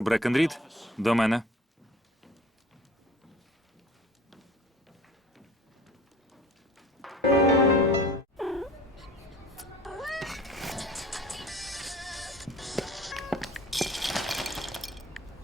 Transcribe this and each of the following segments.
Брекенрід, до мене.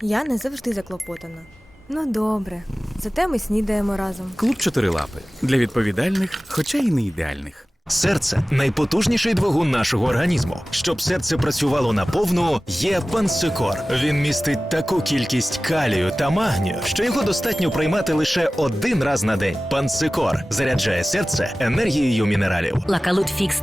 Я не завжди заклопотана. Ну добре, зате ми снідаємо разом. Клуб чотирилапи для відповідальних, хоча й не ідеальних. Серце найпотужніший двигун нашого організму. Щоб серце працювало наповну, є пансикор. Він містить таку кількість калію та магнію, що його достатньо приймати лише один раз на день. Пансикор заряджає серце енергією мінералів. Лакалут Фікс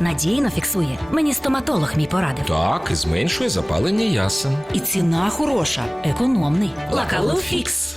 надійно фіксує. Мені стоматолог мій порадив. Так, і зменшує запалення ясен. І ціна хороша, економний. Лакалут Фікс.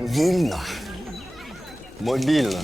Вільно. Мобільно.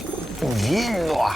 Вільно.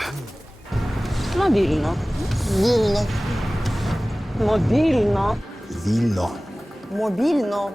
Мобільно. Вільно. Мобільно. Вільно. Мобільно.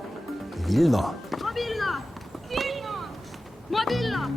Вільно.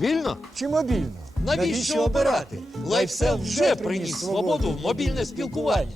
Вільно чи мобільно? Навіщо обирати? Лайфсел вже приніс свободу в мобільне спілкування.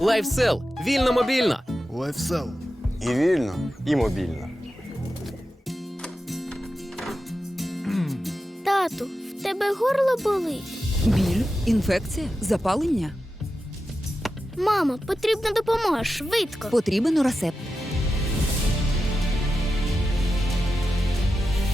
Лайфсел. Вільно мобільно. Лайфсел. І вільно, і мобільно. Тату, в тебе горло болить. Біль, інфекція, запалення. Мама, потрібна допомога швидко. Потрібен Орасепт.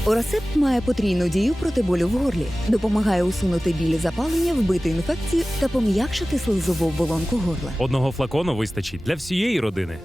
Орасепт має потрійну дію проти болю в горлі, допомагає усунути білі запалення, вбити інфекцію та пом'якшити слизову оболонку горла. Одного флакону вистачить для всієї родини.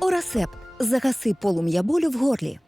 Орасепт загаси полум'я болю в горлі.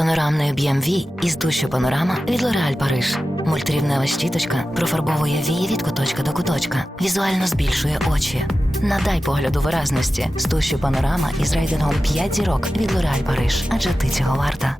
Панорамний об'єм вій із душю панорама від Лореаль Париж. Мультрівнева щіточка профарбовує вії від куточка до куточка. Візуально збільшує очі. Надай погляду виразності з тушю панорама із рейтингом 5 зірок від Лореаль Париж. Адже ти цього варта.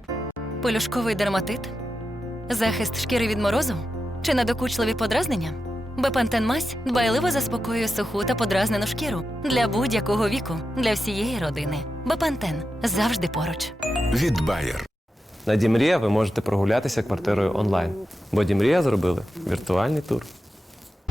Полюшковий дерматит? Захист шкіри від морозу? Чи надокучливі подразнення? Бепантен мазь дбайливо заспокоює суху та подразнену шкіру для будь-якого віку, для всієї родини. Бепантен завжди поруч. Від Bayer. На Дімрія ви можете прогулятися квартирою онлайн, бо Дімрія зробили віртуальний тур.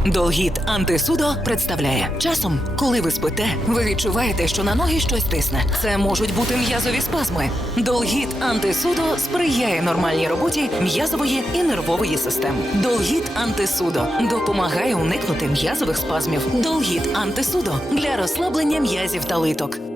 Долгіт антисудо представляє часом, коли ви спите, ви відчуваєте, що на ноги щось тисне. Це можуть бути м'язові спазми. Долгіт антисудо сприяє нормальній роботі м'язової і нервової систем. Долгіт антисудо допомагає уникнути м'язових спазмів. Долгіт антисудо для розслаблення м'язів та литок.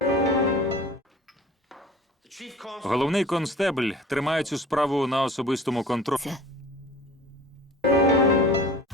Головний констебль тримає цю справу на особистому контролі.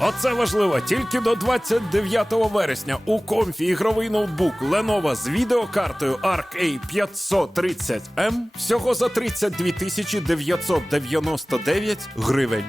Оце важливо тільки до 29 вересня у комфі ігровий ноутбук Lenovo з відеокартою Arc A 530M всього за 32 тисячі 999 гривень.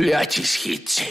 Кляті східці.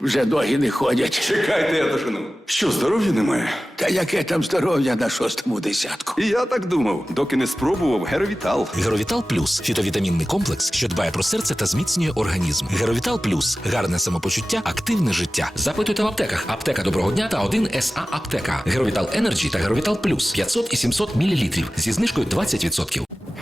Вже ноги не ходять. Чекайте, я дожену. Що, здоров'я немає? Та яке там здоров'я на шостому десятку? І я так думав, доки не спробував Геровітал. Геровітал Плюс фітовітамінний комплекс, що дбає про серце та зміцнює організм. Геровітал Плюс гарне самопочуття, активне життя. Запитуйте в аптеках. Аптека доброго дня та 1 СА аптека. Геровітал Енерджі та Геровітал Плюс 500 і 700 мл зі знижкою 20%.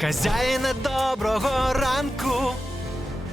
Хазяїне доброго.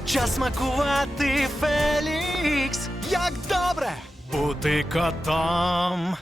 Час смакувати Фелікс. Як добре бути котом.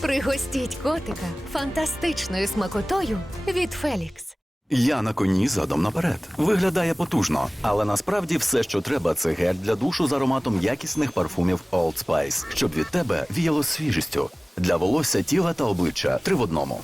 Пригостіть котика фантастичною смакотою від Фелікс. Я на коні задом наперед. Виглядає потужно, але насправді все, що треба, це гель для душу з ароматом якісних парфумів Old Spice, щоб від тебе віяло свіжістю. Для волосся, тіла та обличчя три в одному.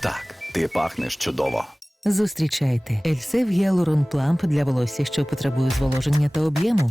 Так, ти пахнеш чудово. Зустрічайте Ельсев Гіалурон Пламп для волосся, що потребує зволоження та об'єму.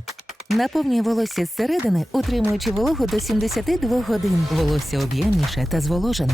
Наповнює волосся зсередини, утримуючи вологу до 72 годин. Волосся об'ємніше та зволожене.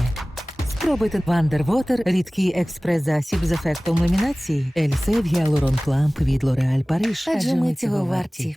Спробуйте Вандервотер, рідкий експрес-засіб з ефектом ламінації. Ельсев Гіалурон Пламп від Лореаль Париж. Адже ми цього варті.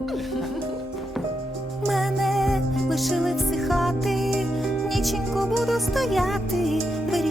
Мене лишили всихати, ніченько буду стояти.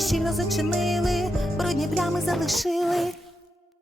щільно зачинили, брудні плями залишили.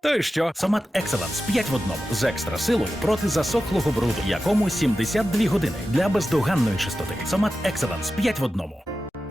То й що? Сомат Екселенс 5 в одному з екстра силою проти засохлого бруду, якому 72 години для бездоганної чистоти. Сомат Екселенс 5 в одному.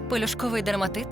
Пелюшковий дерматит?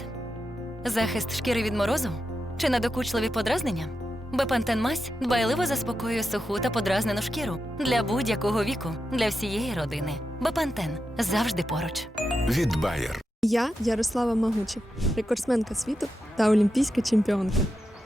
Захист шкіри від морозу? Чи надокучливі подразнення? Бепантен мазь дбайливо заспокоює суху та подразнену шкіру для будь-якого віку, для всієї родини. Бепантен завжди поруч. Від Bayer. Я Ярослава Магучів, рекордсменка світу та олімпійська чемпіонка.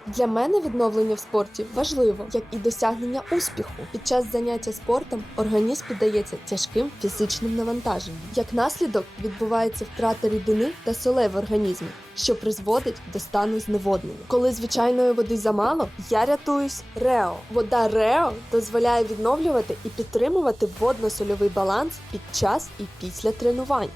Для мене відновлення в спорті важливо, як і досягнення успіху. Під час заняття спортом організм піддається тяжким фізичним навантаженням. Як наслідок відбувається втрата рідини та солей в організмі, що призводить до стану зневоднення. Коли звичайної води замало, я рятуюсь Рео. Вода Рео дозволяє відновлювати і підтримувати водно-сольовий баланс під час і після тренувань.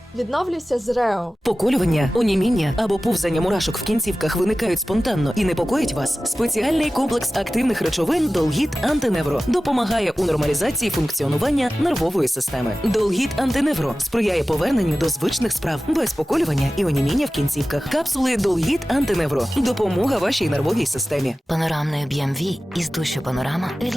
Відновлюйся з Рео. Поколювання, оніміння або повзання мурашок в кінцівках виникають спонтанно і непокоїть вас. Спеціальний комплекс активних речовин Долгіт Антиневро допомагає у нормалізації функціонування нервової системи. Долгіт Антиневро сприяє поверненню до звичних справ без поколювання і оніміння в кінцівках. Капсули Долгіт Антиневро допомога вашій нервовій системі. Панорамний об'єм вій із душю панорама від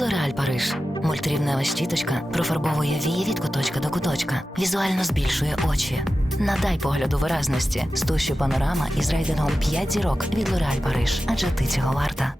L'Oréal Париж. Мультрівнева щіточка профарбовує вії від куточка до куточка. Візуально збільшує очі. Надай погляду виразності з тушю панорама із рейтингом 5 зірок від L'Oréal Париж. Адже ти цього варта.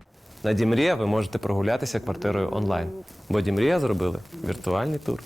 На Дімрія ви можете прогулятися квартирою онлайн. Бо Дімрія зробили віртуальний тур.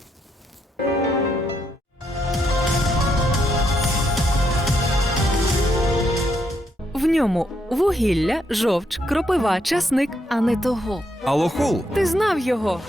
В ньому вугілля, жовч, кропива, часник, а не того. Алохол. Ти знав його.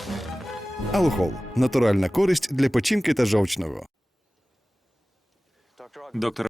Алохол. Натуральна користь для печінки та жовчного. Доктор